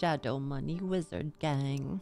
Shadow Money Wizard Gang.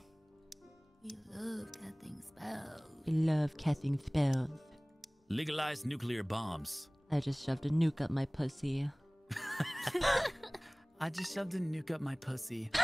We love casting spells. We love casting spells. Legalize nuclear bombs. I just shoved a nuke up my pussy. I just shoved a nuke up my pussy.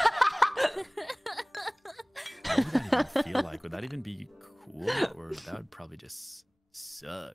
what would that even feel like? Would that even be cool? Or that would probably just suck?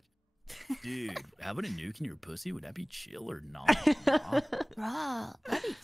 Dude, having a nuke in your pussy, would that be chill or not? Nah. Bruh, that is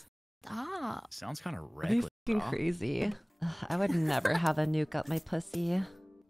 stop. Sounds kind of That'd reckless. fucking brah. crazy. Ugh, I would never have a nuke up my pussy.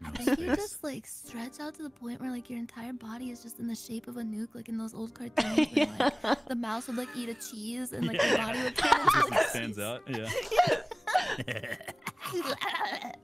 No If you just like stretch out to the point where like your entire body is just in the shape of a nuke, like in those old cartoons where like the mouse would like eat a cheese and like the body would turn into like a stands cheese. out. Yeah.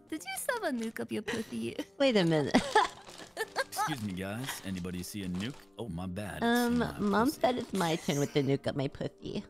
Did you shove a nuke up your pussy? Wait a minute. Excuse me, guys. Anybody see a nuke? Oh, my bad. It's Um, my mom pussy. said it's my turn with the nuke up my pussy.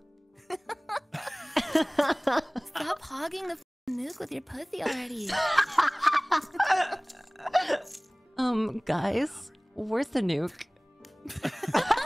Stop hogging the nuke with your pussy already. um, guys, where's the nuke?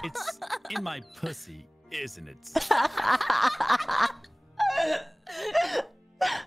It's in my pussy, isn't it?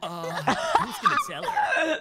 Uh, who's gonna tell her?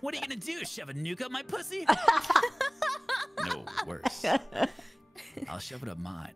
What are you gonna do? Shove a nuke up my pussy? no, worse. I'll shove it up mine.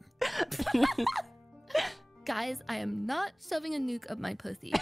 Guys, I am not shoving a nuke up my pussy.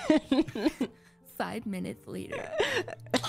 Five minutes later.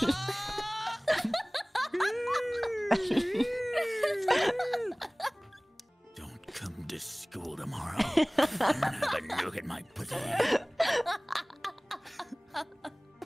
Don't come to school tomorrow. I'm gonna have a nuke in my pussy.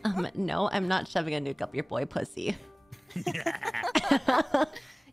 um, no, I'm not shoving a nuke up your boy pussy.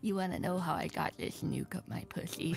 You wanna know how I got this nuke up my pussy?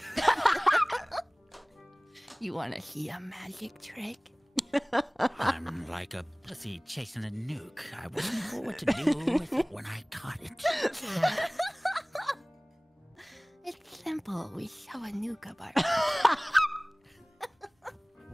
You wanna see a magic trick? I'm like a pussy chasing a nuke. I wouldn't know what to do with it when I caught it. It's simple. We shove a nuke up our.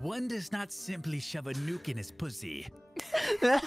One does not simply shove a nuke in his pussy. I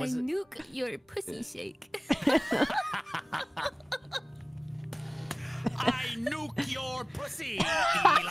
Was it- nuke your pussy shake. I nuke your pussy, Eli.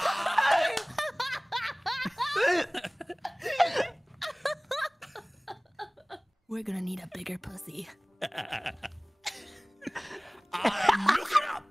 We're gonna need a bigger pussy. I'm looking up.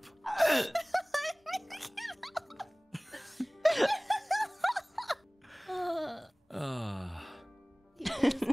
uh, you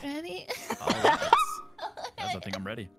ready? Right. I think I'm ready.